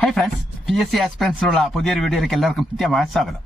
Hi friends P S C ആസ്പിറൻസിലുള്ള പുതിയൊരു വീഡിയോയിലേക്ക് എല്ലാവർക്കും കൃത്യമായ സ്വാഗതം.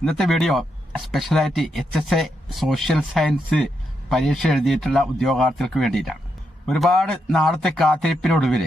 ഇന്നത്തെ വീഡിയോ സ്പെഷ്യലായിട്ട് H S A social science പരീക്ഷ എഴുതിയിട്ടുള്ള ഉദ്യോഗാർത്ഥികൾക്ക് വേണ്ടിയിട്ടാണ്. ഒരുപാട് നാളത്തെ കാത്തിരിപ്പിനൊടുവിൽ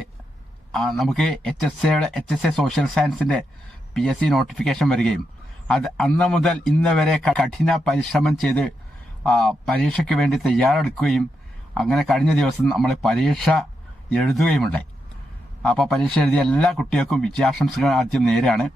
നമുക്ക് എച്ച് എസ് എയുടെ എച്ച് എസ് എ സോഷ്യൽ സയൻസിന്റെ പി എസ് സി നോട്ടിഫിക്കേഷൻ വരികയും അത് അന്ന് മുതൽ ഇന്ന് വരെ കഠിന പരിശ്രമം ചെയ്ത് പരീക്ഷയ്ക്ക് വേണ്ടി തയ്യാറെടുക്കുകയും അങ്ങനെ കഴിഞ്ഞ ദിവസം നമ്മൾ പരീക്ഷ എഴുതുകയുമുണ്ടായി. അപ്പോൾ പരീക്ഷ എഴുതിയ എല്ലാ കുട്ടികൾക്കും വിജയാശംസകൾ ആദ്യം നേരെയാണ്.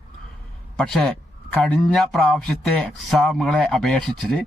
പക്ഷേ കഴിഞ്ഞ പ്രാവശ്യത്തെ എക്സാമുകളെ അപേക്ഷിച്ചിട്ട്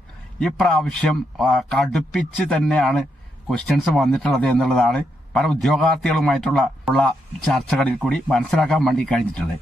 ഈ പ്രാവശ്യം കടുപ്പിച്ച് തന്നെയാണ് ക്വസ്റ്റ്യൻസ് വന്നിട്ടുള്ളത് എന്നുള്ളതാണ് പല ഉദ്യോഗാർത്ഥികളുമായിട്ടുള്ള ഉള്ള ചർച്ചകളിൽ കൂടി മനസ്സിലാക്കാൻ വേണ്ടി കഴിഞ്ഞിട്ടുള്ളത്.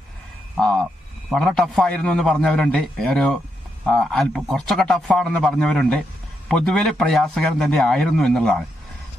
വളരെ ടഫായിരുന്നു എന്ന് പറഞ്ഞവരുണ്ട്. ഒരു അല്പം കുറച്ചൊക്കെ ടഫാണെന്ന് പറഞ്ഞവരുണ്ട്. പൊതുവെ പ്രയാസകരം തന്നെ ആയിരുന്നു എന്നുള്ളതാണ്.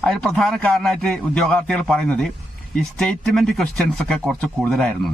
അതിന് പ്രധാന കാരണമായിട്ട് ഉദ്യോഗാർത്ഥികൾ പറയുന്നത് ഈ സ്റ്റേറ്റ്മെന്റ് ക്വസ്റ്റ്യൻസ് ഒക്കെ കുറച്ച് കൂടുതലായിരുന്നു.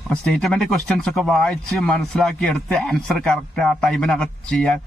അപ്പൊ സ്റ്റേറ്റ്മെന്റ് ക്വസ്റ്റ്യൻസ് ഒക്കെ വായിച്ച് മനസ്സിലാക്കി എടുത്ത് ആൻസർ കറക്റ്റ് ആ ടൈമിനകത്ത് ചെയ്യാൻ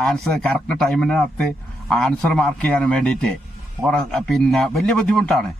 ആൻസർ കറക്റ്റ് ടൈമിനകത്ത് ആൻസർ മാർക്ക് ചെയ്യാൻ വേണ്ടിയിട്ട് പിന്നെ വലിയ ബുദ്ധിമുട്ടാണ്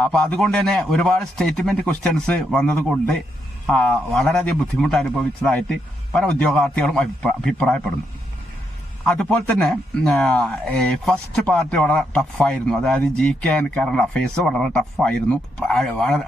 അപ്പൊ അതുകൊണ്ട് തന്നെ ഒരുപാട് സ്റ്റേറ്റ്മെന്റ് ക്വസ്റ്റ്യൻസ് വന്നത് കൊണ്ട് ആ, വളരെയധികം ബുദ്ധിമുട്ട് അനുഭവിച്ചതായിട്ട് പല ഉദ്യോഗാർത്ഥികളും അഭിപ്രായപ്പെടുന്നു അതുപോലെ തന്നെ ഫസ്റ്റ് പാർട്ട് വളരെ ടഫായിരുന്നു അതായത് G K and current affairs വളരെ ടഫായിരുന്നു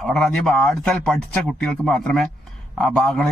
വളരെയധികം ആടുത്താൽ പഠിച്ച കുട്ടികൾക്ക് മാത്രമേ ആ ഭാഗങ്ങൾ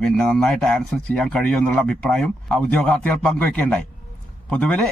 പിന്നെ നന്നായിട്ട് ആൻസർ ചെയ്യാൻ കഴിയൂ എന്നുള്ള അഭിപ്രായം ആ ഉദ്യോഗാർത്ഥികൾ പങ്കുവെക്കേണ്ടായി. പൊതുവിൽ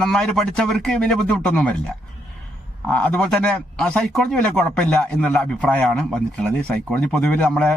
നന്നായിട്ട് പഠിച്ചവർക്ക് വലിയ ബുദ്ധിമുട്ടൊന്നും വരില്ല. അതുപോലെ തന്നെ സൈക്കോളജി വലിയ കുഴപ്പമില്ല എന്നുള്ള അഭിപ്രായമാണ് വന്നിട്ടുള്ളത്. സൈക്കോളജി പൊതുവിൽ നമ്മളെ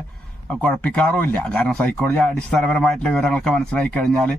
കുഴപ്പിക്കാറുമില്ല. കാരണം സൈക്കോളജി അടിസ്ഥാനപരമായിട്ടുള്ള വിവരങ്ങളൊക്കെ മനസ്സിലാക്കി കഴിഞ്ഞാൽ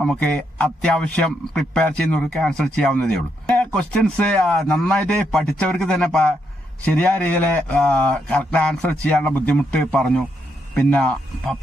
നമുക്ക് അത്യാവശ്യം പ്രിപ്പയർ ചെയ്യുന്നവർക്ക് ആൻസർ ചെയ്യാവുന്നതേ ഉള്ളൂ. ക്വസ്റ്റ്യൻസ് നന്നായിട്ട് പഠിച്ചവർക്ക് തന്നെ ശരിയായ രീതിയിൽ കറക്റ്റ് ആൻസർ ചെയ്യാനുള്ള ബുദ്ധിമുട്ട് പറഞ്ഞു. പിന്നെ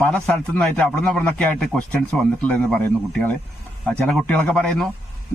പല സ്ഥലത്തു നിന്നായിട്ട് അവിടെ നിന്ന് ഇവിടെ നിന്നൊക്കെ ആയിട്ട് ക്വസ്റ്റ്യൻസ് വന്നിട്ടുള്ളതെന്ന് പറയുന്നു കുട്ടികൾ ചില കുട്ടികളൊക്കെ പറയുന്നു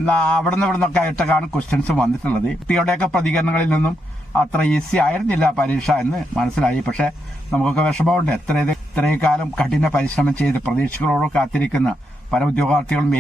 "നാ അവിടെ നിന്ന് ഇവിടെ നിന്നൊക്കെ ആയിട്ടൊക്കെയാണ് ക്വസ്റ്റ്യൻസ് വന്നിട്ടുള്ളത്. കുട്ടികളുടെയൊക്കെ പ്രതികരണങ്ങളിൽ നിന്നും അത്ര ഈസി ആയിരുന്നില്ല പരീക്ഷ എന്ന് മനസ്സിലായി. പക്ഷെ നമുക്കൊക്കെ വിഷമമുണ്ട്. എത്ര ഇത് ഇത്രയും കാലം കഠിന പരിശ്രമം ചെയ്ത് പ്രതീക്ഷകളോട് കാത്തിരിക്കുന്ന പല ഉദ്യോഗാർത്ഥികളും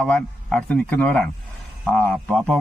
ആവാൻ അടുത്ത് നിൽക്കുന്നവരാണ്. അപ്പൊ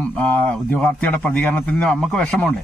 ഉദ്യോഗാർത്ഥികളുടെ പ്രതികരണത്തിൽ നിന്ന് നമുക്ക് വിഷമമുണ്ട്.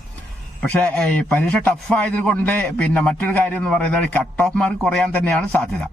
പക്ഷേ ഈ പരീക്ഷ ടഫായത് കൊണ്ട് പിന്നെ മറ്റൊരു കാര്യം എന്ന് പറയുന്നത് കട്ട് ഓഫ് മാർക്ക് കുറയാൻ തന്നെയാണ് സാധ്യത.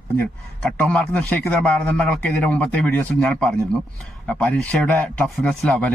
കട്ട് ഓഫ് മാർക്ക് നിശ്ചയിക്കുന്ന മാനദണ്ഡങ്ങൾക്ക് ഇതിന് മുമ്പത്തെ വീഡിയോസിൽ ഞാൻ പറഞ്ഞിരുന്നു. പരീക്ഷയുടെ ടഫ്നെസ് ലെവൽ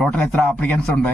ടോട്ടൽ എത്ര ആപ്ലിക്കൻസ് ഉണ്ട്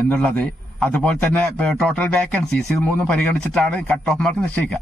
എന്നുള്ളത്. അതുപോലെ തന്നെ ടോട്ടൽ വേക്കൻസീസ് ഇത് മൂന്നും പരിഗണിച്ചിട്ടാണ് കട്ട് ഓഫ് മാർക്ക് നിശ്ചയിക്കുക.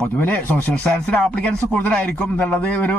പൊതുവെ സോഷ്യൽ സയൻസിന് ആപ്ലിക്കൻസ് കൂടുതലായിരിക്കും എന്നുള്ളത് ഒരു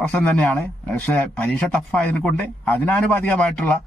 പ്രശ്നം തന്നെയാണ്. പക്ഷെ പരീക്ഷ ടഫ് ആയതിനെ കൊണ്ട് അതിനാനുപാതികമായിട്ടുള്ള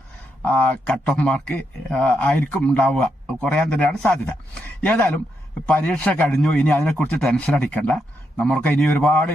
കട്ട് ഓഫ് മാർക്ക് ആയിരിക്കും ഉണ്ടാവുക. കുറയാൻ തന്നെയാണ് സാധ്യത. ഏതായാലും പരീക്ഷ കഴിഞ്ഞു. ഇനി അതിനെക്കുറിച്ച് ടെൻഷൻ അടിക്കണ്ട. നമ്മൾക്ക് ഇനി ഒരുപാട്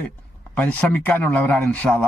പരിശ്രമിക്കാനുള്ളവരാണ് ഇൻഷാല്ല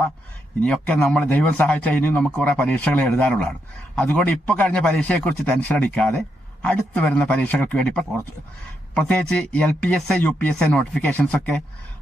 ഇനിയൊക്കെ നമ്മൾ ദൈവം സഹായിച്ച ഇനിയും നമുക്ക് കുറേ പരീക്ഷകൾ എഴുതാനുള്ളതാണ്. അതുകൊണ്ട് ഇപ്പൊ കഴിഞ്ഞ പരീക്ഷയെക്കുറിച്ച് ടെൻഷൻ അടിക്കാതെ അടുത്ത് വരുന്ന പരീക്ഷകൾക്ക് വേണ്ടി കുറച്ച് പ്രത്യേകിച്ച് L P S A U P S A notifications ഒക്കെ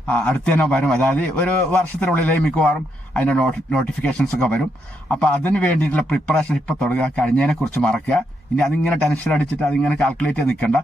അടുത്ത് തന്നെ വരും. അതായത് ഒരു വർഷത്തിനുള്ളിലെ മിക്കവാറും അതിന്റെ നോട്ടിഫിക്കേഷൻസ് ഒക്കെ വരും. അപ്പോൾ അതിന് വേണ്ടിയിട്ടുള്ള പ്രിപ്പറേഷൻ ഇപ്പോൾ തുടങ്ങുക. കഴിഞ്ഞതിനെ കുറിച്ച് മറക്കുക. ഇനി അതിങ്ങനെ ടെൻഷൻ അടിച്ചിട്ട് അതിങ്ങനെ കാൽക്കുലേറ്റ് ചെയ്ത് നിൽക്കണ്ട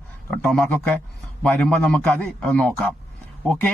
ടോമാർക്കൊക്കെ വരുമ്പോൾ നമുക്കത് നോക്കാം. ഓക്കെ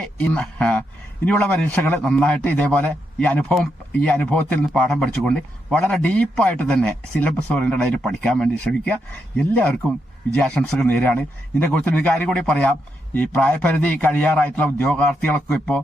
ഇനിയുള്ള പരീക്ഷകൾ നന്നായിട്ട് ഇതേപോലെ ഈ അനുഭവം ഈ അനുഭവത്തിൽ നിന്ന് പാഠം പഠിച്ചുകൊണ്ട് വളരെ ഡീപ്പായിട്ട് തന്നെ സിലബസ് ഓറിയന്റഡ് ആയിട്ട് പഠിക്കാൻ വേണ്ടി ശ്രമിക്കുക. എല്ലാവർക്കും വിജയാശംസകൾ നേരാണ് ഇതിനെ കുറിച്ച് ഒരു കാര്യം കൂടി പറയാം. ഈ പ്രായപരിധി കഴിയാറായിട്ടുള്ള ഉദ്യോഗാർത്ഥികളൊക്കെ ഇപ്പോൾ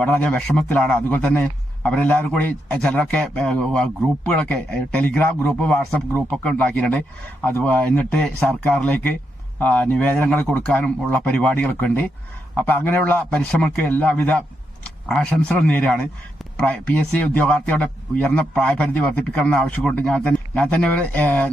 വളരെയധികം വിഷമത്തിലാണ്. അതുപോലെ തന്നെ അവരെല്ലാവരും കൂടി ചിലരൊക്കെ ഗ്രൂപ്പുകളൊക്കെ ടെലിഗ്രാം ഗ്രൂപ്പ് വാട്സപ്പ് ഗ്രൂപ്പൊക്കെ ഉണ്ടാക്കിയിട്ടുണ്ട്. അത് എന്നിട്ട് സർക്കാരിലേക്ക് നിവേദനങ്ങൾ കൊടുക്കാനും ഉള്ള പരിപാടികളൊക്കെ ഉണ്ട് അപ്പൊ അങ്ങനെയുള്ള പരിശ്രമങ്ങൾക്ക് എല്ലാവിധ ആശംസകൾ നേരാണ്. പി എസ് സി ഉദ്യോഗാർത്ഥികളുടെ ഉയർന്ന പ്രായപരിധി വർദ്ധിപ്പിക്കണം എന്ന് ആവശ്യപ്പെട്ട് ഞാൻ തന്നെ ഞാൻ തന്നെ ഒരു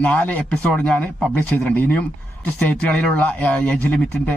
നാല് എപ്പിസോഡ് ഞാൻ പബ്ലിഷ് ചെയ്തിട്ടുണ്ട്. ഇനിയും സ്റ്റേറ്റുകളിലുള്ള ഏജ് ലിമിറ്റിന്റെ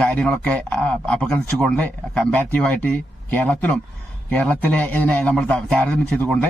കാര്യങ്ങളൊക്കെ അപകടിച്ചുകൊണ്ട് കമ്പാരിറ്റീവായിട്ട് കേരളത്തിലും കേരളത്തിലെ ഇതിനെ നമ്മൾ താരതമ്യം ചെയ്തുകൊണ്ട്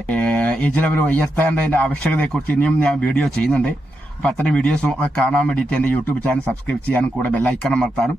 ഏജ് ലെവൽ ഉയർത്തേണ്ടതിന്റെ ആവശ്യകതയെക്കുറിച്ച് ഇനിയും ഞാൻ വീഡിയോ ചെയ്യുന്നുണ്ട്. അപ്പൊ അത്തരം വീഡിയോസ് കാണാൻ വേണ്ടിയിട്ട് എന്റെ യൂട്യൂബ് ചാനൽ സബ്സ്ക്രൈബ് ചെയ്യാനും കൂടെ ബെല്ലൈക്കണം അമർത്താനും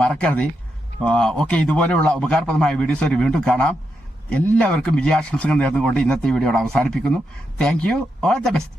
മറക്കരുത്. ഓക്കെ ഇതുപോലെയുള്ള ഉപകാരപ്രദമായ വീഡിയോസ് ഒരു വീണ്ടും കാണാം. എല്ലാവർക്കും വിജയാശംസകൾ നേർന്നുകൊണ്ട് ഇന്നത്തെ വീഡിയോ അവസാനിപ്പിക്കുന്നു. Thank you all the best